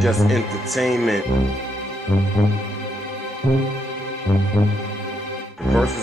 Just entertainment.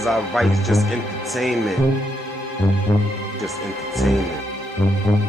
I write is just entertainment. Just entertainment.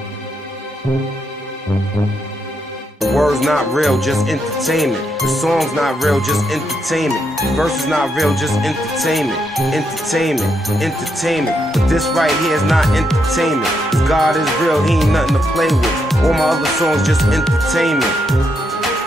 Words not real, just entertainment. The song's not real, just entertainment. The verse is not real, just entertainment. Entertainment, entertainment. But this right here is not entertainment. God is real, He ain't nothing to play with. All my other songs just entertainment.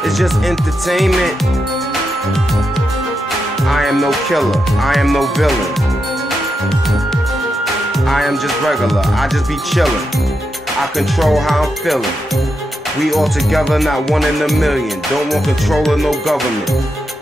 It's just entertainment. I am no killer, I am no villain. I am just regular, I just be chillin'. I control how I'm feeling. We all together, not one in a million. Don't want control of no government.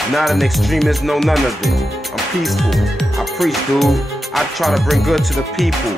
Not an extremist, no none of it. I'm peaceful. I preach, dude. I try to bring good to the people.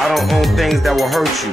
I don't own things that will hurt you.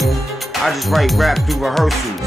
I just write rap through rehearsals,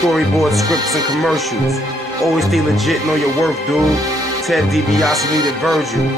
storyboard scripts and commercials. Always stay legit, know your worth, dude. Ted DiBiase needed Virgil.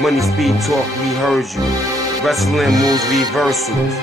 Money, speed, talk, we heard you. Wrestling moves, reversals.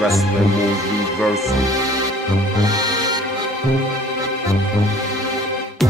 Wrestling moves, reversals.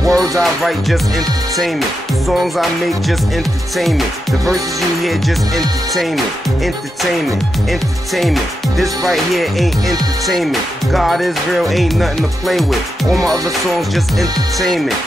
Words I write just entertainment. Songs I make just entertainment. The verses you hear just entertainment. Entertainment, entertainment. This right here ain't entertainment. God is real, ain't nothing to play with. All my other songs just entertainment.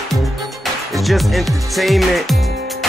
It's just entertainment.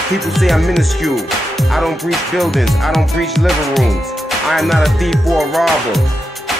People say I'm minuscule. I don't breach buildings, I don't breach living rooms. I am not a thief or a robber.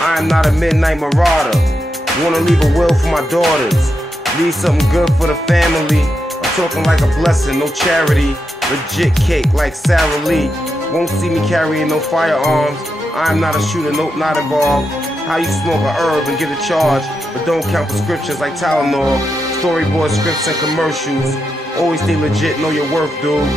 I am not a midnight marauder. Wanna leave a will for my daughters. Leave something good for the family. I'm talking like a blessing, no charity. Legit cake like Sara Lee. Won't see me carrying no firearms. I'm not a shooter, nope, not involved. How you smoke a herb and get a charge, but don't count prescriptions like Tylenol. Storyboard scripts and commercials. Always stay legit, know your worth, dude.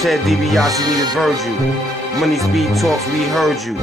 Ted DiBiase needed Virgil. Money speed talks, we heard you.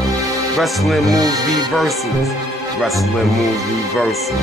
Wrestling moves, reversals. Wrestling moves, reversal.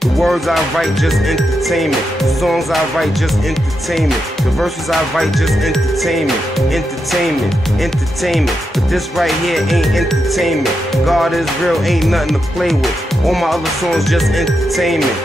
The words I write just entertainment. The songs I write just entertainment. The verses I write just entertainment. Entertainment, entertainment. But this right here ain't entertainment. God is real, ain't nothing to play with. All my other songs just entertainment.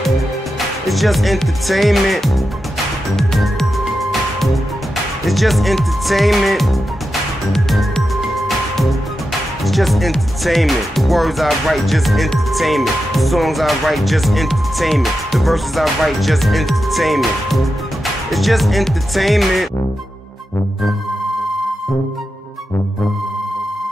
It's just entertainment. It's just entertainment. Just entertainment. Words I write just entertainment. Songs I write just entertainment. The verses I write just entertainment. It's just entertainment.